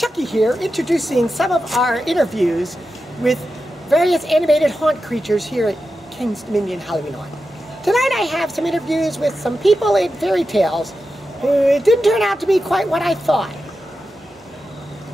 Chucky here, introducing some of our interviews with various animated haunt creatures here at Kings Dominion Halloween Haunt. Tonight I have some interviews with some people in Feary Tales who it didn't turn out to be quite what I thought.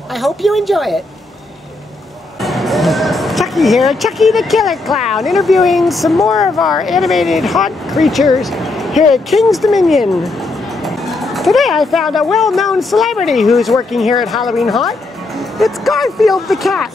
I hope you enjoy it. Chucky here, Chucky the Killer Clown, interviewing some more of our animated haunt creatures here at Kings Dominion. Today I found a well-known celebrity who's working here at Halloween Haunt. It's Garfield the cat.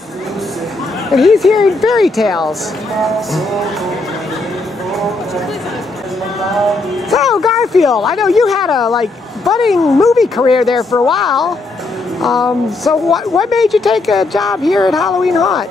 And he's here in Feary Tales. So Garfield, I know you had a like budding movie career there for a while. Um, so what, what made you take a job here at Halloween Haunt?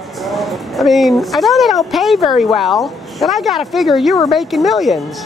I mean, I know they don't pay very well, and I gotta figure you were making millions.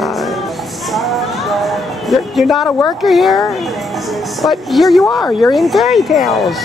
Uh, you're, not a worker here, but here you are. You're in Feary Tales.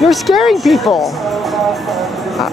You're scaring people. Uh,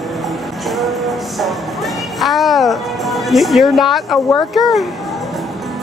uh, you're not a worker?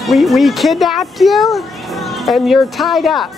We, we kidnapped you and you're tied up.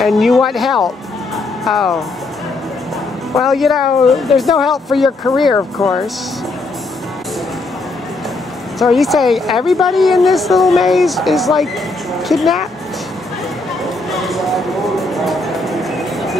And you want help. Oh. Well, you know, there's no help for your career, of course. So are you saying everybody in this little maze is like kidnapped?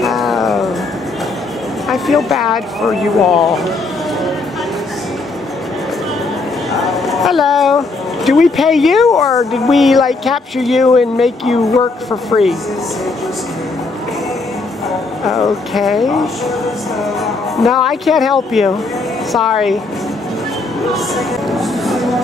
Oh, I feel bad for you all. Hello. Do we pay you or did we like capture you and make you work for free? Okay. No, I can't help you. Sorry.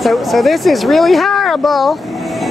So, so this is really horrible.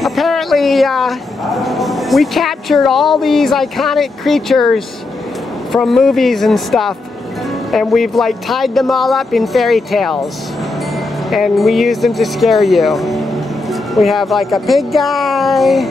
Apparently, uh, we captured all these iconic creatures from movies and stuff, and we've like tied them all up in Feary Tales, and we use them to scare you. We have like a pig guy,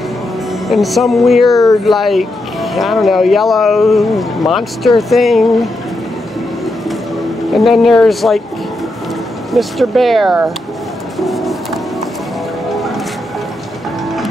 and some weird like, I don't know, yellow monster thing. And then there's like Mr. Bear.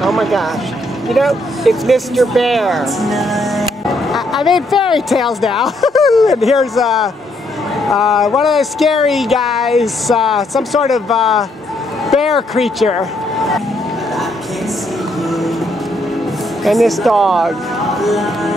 Oh my gosh. You know, it's Mr. Bear. I, I made Feary Tales now. and here's uh, uh, one of the scary guys, uh, some sort of uh, bear creature. And this dog.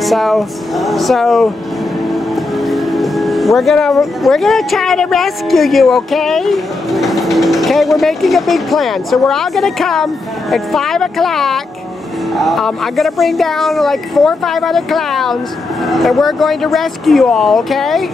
So, so we're gonna we're gonna try to rescue you, okay? Okay, we're making a big plan. So we're all gonna come at five o'clock. Um, I'm gonna bring down like four or five other clowns, and we're going to rescue you all, okay?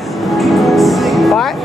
What?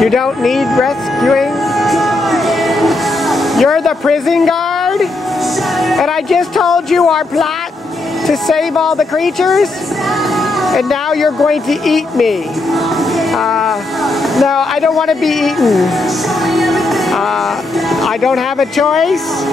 You don't need rescuing? You're the prison guard? And I just told you our plot to save all the creatures? And now you're going to eat me. Uh, no, I don't want to be eaten. Uh, I don't have a choice.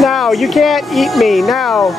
No, you can't eat me. No.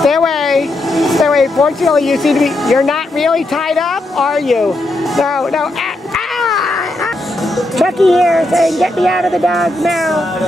Stay away. Stay away. Fortunately, you seem to be, you're not really tied up, are you? No, no. Ah, ah, ah. Chucky here saying, get me out of the dog now.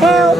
Help.